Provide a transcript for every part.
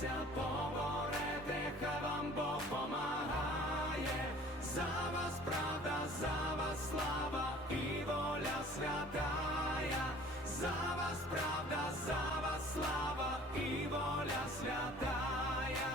борися, поборете, хай вам Бог помагає, за вас правда, за вас слава і воля святая, за вас правда, за вас слава і воля святая,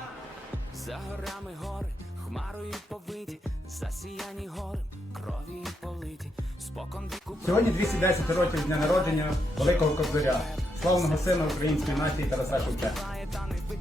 за горами гори, хмарою повиті, засіяні гори, крові политі, спокон віку. Сьогодні 210 років дня народження Великого Кобзаря славного сина української нації Тараса Шевченка.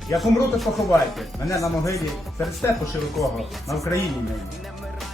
Як умру, то поховайте мене на могилі серед степу широкого, на Україні нині.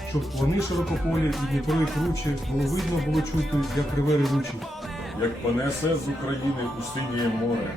щоб вони широкополі і Дніпро і круче, було видно було чути, як реве ревучі. як понесе з України у синє море.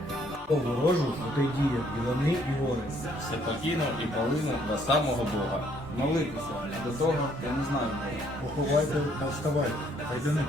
О ворожу отойдіє і вони, і гори. Святокіну і полину до самого Бога. Молитися до того, я не знаю мови. Поховайте та вставайте, та йде не.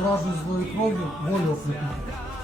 Вражу злої кров'ю волю оплетути.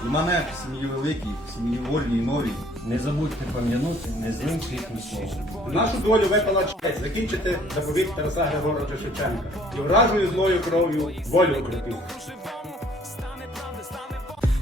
І мене в сім'ї великій, в сім'ї вольній, новій. Не забудьте пам'янути незлим світлим словом. Нашу долю випала честь закінчити заповіт Тараса Григоровича Шевченка і вражою злою кров'ю волю укріпити.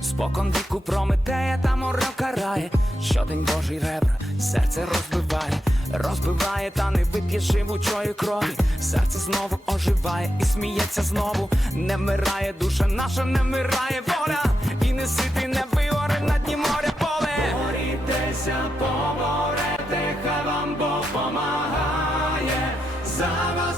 Спокон віку прометея та море карає, щодень Божий ребра, серце розбиває, розбиває, та не вип'є живучої крові. Серце знову оживає і сміється знову. Не вмирає душа наша, не вмирає воля, і не сити, не вигоре на дні моря поле. Борітеся, поморете, хай вам Бог помагає. За вас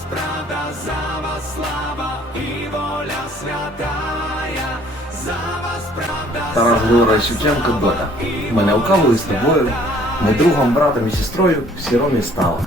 правда, за вас слава і воля святая. За вас правда. Тарас Григорович Шевченко доля. Мене укавили з тобою, ми другом, братом і сестрою всі ромі стала.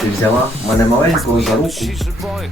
Ти взяла мене маленького за руку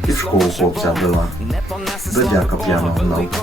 і в школу хлопця ввела. До дяка п'яного наука.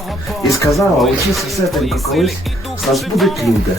І сказала, учися сетенько колись, з нас будуть люди.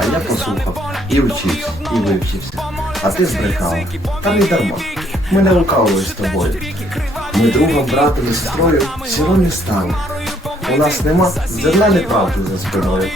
А я послухав і вчився, і вивчився. А ти збрехала. Та не дарма. Ми не лукавили з тобою. Ми другом, братом і сестрою всі ромі стали. У нас нема зерна неправди за спиною.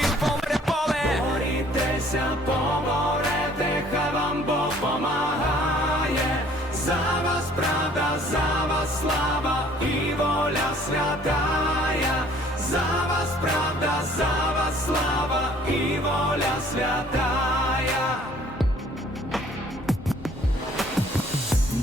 Правда, за вас слава і воля святая. За вас правда, за вас слава і воля святая.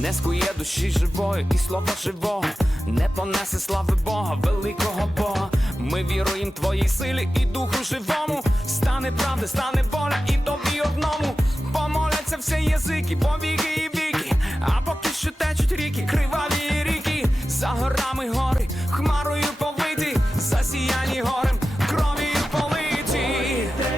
Не скує душі живої і слова живого, не понесе слави Бога, великого Бога. Ми віруємо твоїй силі і духу живому. Стане правда, стане воля і тобі одному. Помоляться всі язики, повіки